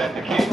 set the case.